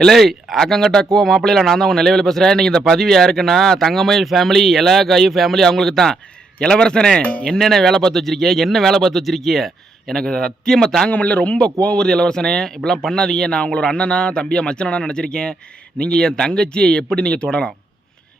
இல்லை அக்கங்கட்டாக்குவோ மாப்பிள்ளையில நான் தான் உங்கள் நிலைவில் பேசுகிறேன் நீங்கள் இந்த பதிவு யாருக்குன்னா தங்கமயில் ஃபேமிலி எல்லா காயும் ஃபேமிலி அவங்களுக்கு தான். இளவரசனே என்னென்ன வேலை பார்த்து வச்சிருக்கிய என்ன வேலை பார்த்து வச்சிருக்கிய? எனக்கு சத்தியமாக தாங்க முடியல. ரொம்ப கோவம் வருது இளவரசனே. இப்படிலாம் பண்ணாதீங்க. நான் உங்களோட அண்ணனா தம்பியாக மச்சனா நினச்சிருக்கேன். நீங்கள் என் தங்கச்சியை எப்படி நீங்கள் தொடலாம்?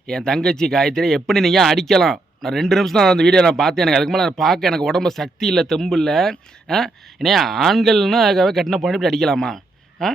என் தங்கச்சி காயத்ரி எப்படி நீங்கள் அடிக்கலாம்? நான் ரெண்டு நிமிஷம் தான் அந்த வீடியோ நான் பார்த்தேன். எனக்கு அதுக்கு மேலே நான் பார்க்க எனக்கு உடம்பு சக்தி இல்லை தெம்பு இல்லை. ஆ? ஏன்னா ஆண்கள்னா அதுக்காக கட்டின பண்ணி இப்படி அடிக்கலாமா? ஆ?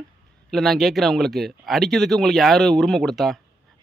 இல்லை நான் கேட்குறேன் உங்களுக்கு. அடிக்கிறதுக்கு உங்களுக்கு யார் உரிமை கொடுத்தா?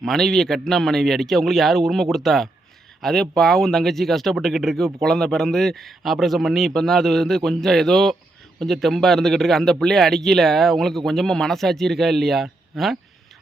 மனைவியை கட்டின மனைவி அடிக்க உங்களுக்கு யார் உரிமை கொடுத்தா? அதே பாவம் தங்கச்சி கஷ்டப்பட்டுக்கிட்டு இருக்கு குழந்த பிறந்து ஆப்ரேஷன் பண்ணி இப்போ தான் அது வந்து கொஞ்சம் ஏதோ கொஞ்சம் தெம்பாக இருந்துக்கிட்டு இருக்கு. அந்த பிள்ளைய அடிக்கல. உங்களுக்கு கொஞ்சமாக மனசாட்சி இருக்கா இல்லையா? ஆ?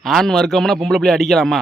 ஆண் வர்க்கம்னா பொம்பளை பிள்ளைய அடிக்கலாமா?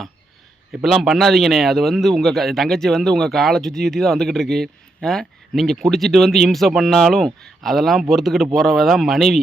இப்படிலாம் பண்ணாதீங்கண்ணே. அது வந்து உங்கள் க தங்கச்சி வந்து உங்கள் காலை சுற்றி சுற்றி தான் வந்துக்கிட்டு இருக்கு. நீங்கள் குடிச்சிட்டு வந்து இம்சை பண்ணாலும் அதெல்லாம் பொறுத்துக்கிட்டு போகிறவ தான் மனைவி.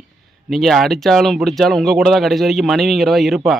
நீங்கள் அடித்தாலும் பிடிச்சாலும் உங்கள் கூட தான் கடைசி வரைக்கும் மனைவிங்கிறவ இருப்பா.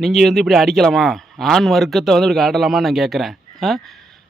நீங்கள் வந்து இப்படி அடிக்கலாமா? ஆண் வர்க்கத்தை வந்து இப்படி காட்டலாமா நான் கேட்குறேன் ஆ?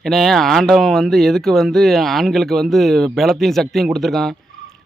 ஏன்னா ஆண்டவன் வந்து எதுக்கு வந்து ஆண்களுக்கு வந்து பலத்தையும் சக்தியும் கொடுத்துருக்கான்?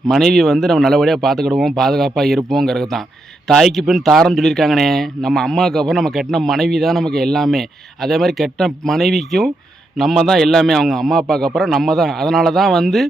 மனைவி வந்து நம்ம நல்லபடியாக பார்த்துக்கிடுவோம் பாதுகாப்பாக இருப்போங்கிறது தான். தாய்க்கு பின் தாரம் சொல்லியிருக்காங்கண்ணே. நம்ம அம்மாவுக்கு அப்புறம் நம்ம கட்டின மனைவி தான் நமக்கு எல்லாமே. அதே மாதிரி கெட்ட மனைவிக்கும் நம்ம தான் எல்லாமே. அவங்க அம்மா அப்பாவுக்கு அப்புறம் நம்ம தான். அதனால தான் வந்து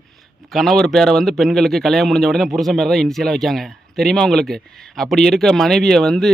கணவர் பேரை வந்து பெண்களுக்கு கல்யாணம் முடிஞ்ச உடனே புருஷன் பேரை தான் இனிஷியலாக வைக்காங்க. தெரியுமா உங்களுக்கு? அப்படி இருக்க மனைவியை வந்து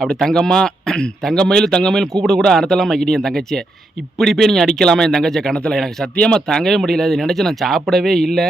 அப்படி தங்கம்மா தங்கமயில் தங்கமயில் கூப்பிட கூட அறுத்தலாம் வைக்கிட்டீங்க என் தங்கச்சியை. இப்படி போய் நீங்கள் அடிக்கலாமா என் தங்கச்சியை கணத்தில் எனக்கு சத்தியமாக தாங்கவே முடியல. அது நினச்சி நான் சாப்பிடவே இல்லை.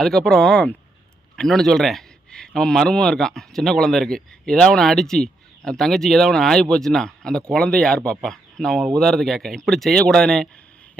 அதுக்கப்புறம் இன்னொன்று சொல்கிறேன் நம்ம மருமம் இருக்கான். சின்ன குழந்தை இருக்குது ஏதாவது ஒன்று அடித்து அந்த தங்கச்சிக்கு ஏதாவது ஒன்று ஆகி போச்சுன்னா அந்த குழந்தைய யார் பாப்பா? நான் ஒரு உதாரணத்துக்கு கேட்கேன் இப்படி செய்யக்கூடாதுனே.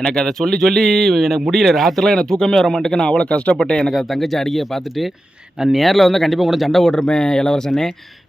எனக்கு அதை சொல்லி சொல்லி எனக்கு முடியல. ராத்திரிலாம் எனக்கு தூக்கமே வர மாட்டேங்க நான் அவ்வளோ கஷ்டப்பட்டேன். எனக்கு அதை தங்கச்சி அடிக்க பார்த்துட்டு நான் நேரில் வந்தால் கண்டிப்பாக கூட சண்டை போட்டிருப்பேன் இளவரசனே.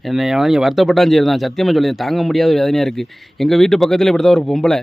என்னை நீங்கள் வருத்தப்பட்டாலும் சரி தான் சத்தியமாக சொல்லி தாங்க முடியாத வேதனையாக இருக்குது எங்கள் வீட்டு பக்கத்தில் இப்படி தான் ஒரு பொம்பளை.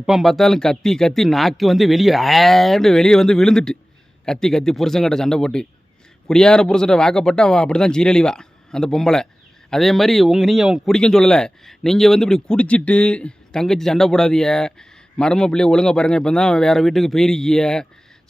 எப்போ பார்த்தாலும் கத்தி கத்தி நாக்கு வந்து வெளியே ஆண்டு வெளியே வந்து விழுந்துட்டு கத்தி கத்தி புருஷங்கிட்ட சண்டை போட்டு. குடியார புருஷன்கிட்ட வாக்கப்பட்டு அவள் அப்படி தான் சீரழிவா அந்த பொம்பளை. அதே மாதிரி உங்கள் நீங்கள் அவங்க குடிக்கன்னு சொல்லலை. நீங்கள் வந்து இப்படி குடிச்சிட்டு தங்கச்சி சண்டை போடாதீங்க. மரும பிள்ளைய ஒழுங்கா பாருங்கள் இப்போ தான் வேறு வீட்டுக்கு போயிருக்கிய.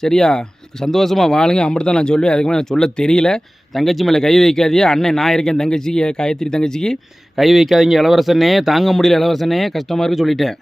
சரியா? சந்தோஷமாக வாழுங்க அப்படி தான் நான் சொல்லுவேன் அதுக்கு மேலே சொல்ல தெரியல. தங்கச்சி மேலே கை வைக்காதீங்க. அண்ணன் நான் இருக்கேன் தங்கச்சிக்கு காயத்ரி தங்கச்சிக்கு. கை வைக்காதீங்க இளவரசனே. தாங்க முடியல இளவரசனே. கஷ்டமாக இருக்குது சொல்லிட்டேன்.